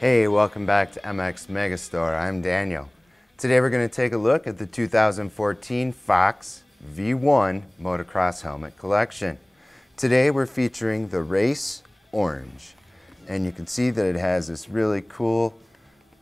Hey, welcome back to MX Megastore. I'm Daniel. Today we're going to take a look at the 2014 Fox V1 Motocross Helmet Collection. Today we're featuring the Race Orange. And you can see that it has this really cool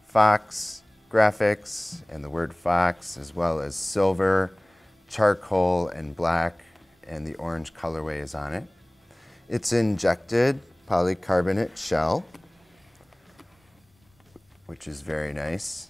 Fox graphics and the word Fox as well as silver, charcoal, and black and the orange colorway is on it. It's injected polycarbonate shell which is very nice.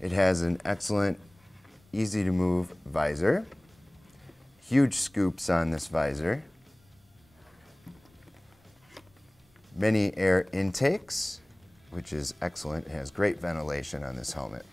It has an excellent, easy to move visor. Huge scoops on this visor. Many air intakes, which is excellent. It has great ventilation on this helmet.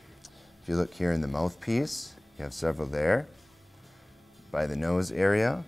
If you look here in the mouthpiece, you have several there. By the nose area,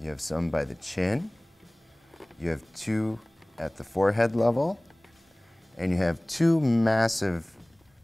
you have some by the chin. You have two at the forehead level and you have two massive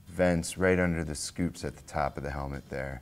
vents right under the scoops at the top of the helmet there.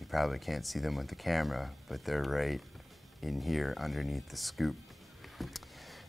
You probably can't see them with the camera, but they're right in here underneath the scoop.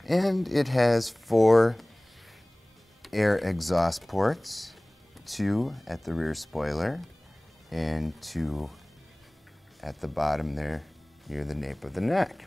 And it has four air exhaust ports, two at the rear spoiler and two at the bottom there near the nape of the neck.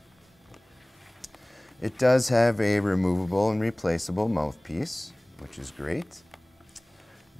It does have a removable and replaceable mouthpiece which is great.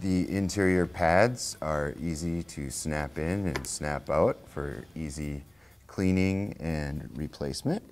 The interior pads are easy to snap in and snap out for easy cleaning and replacement.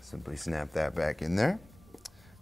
Simply snap that back in there.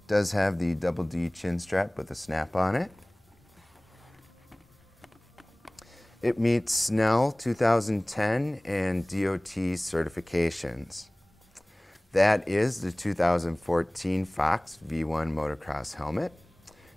Does have the double D chin strap with a snap on it. It meets Snell 2010 and DOT certifications. That is the 2014 Fox V1 motocross helmet.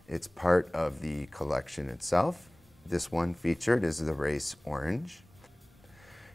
It's part of the collection itself. This one featured is the Race Orange.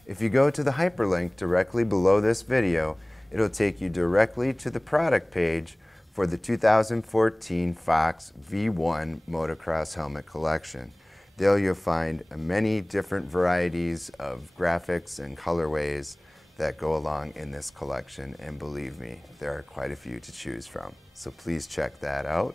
If you go to the hyperlink directly below this video, it'll take you directly to the product page for the 2014 Fox V1 motocross helmet collection. There you'll find many different varieties of graphics and colorways that go along in this collection, and believe me, there are quite a few to choose from. So please check that out.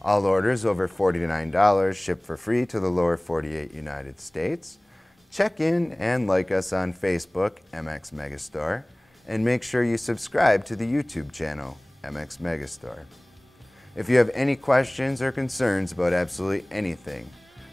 All orders over $49 ship for free to the lower 48 United States. Check in and like us on Facebook, MX Megastore, and make sure you subscribe to the YouTube channel, MX Megastore. If you have any questions or concerns about absolutely anything,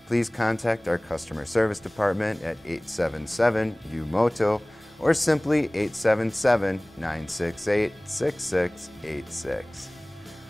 please contact our customer service department at 877-UMOTO or simply 877-968-6686.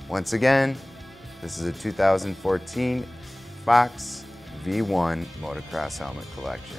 Once again, this is a 2014 Fox V1 motocross helmet collection.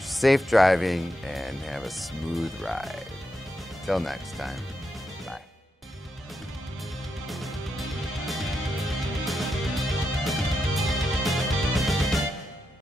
Safe driving and have a smooth ride. Till next time.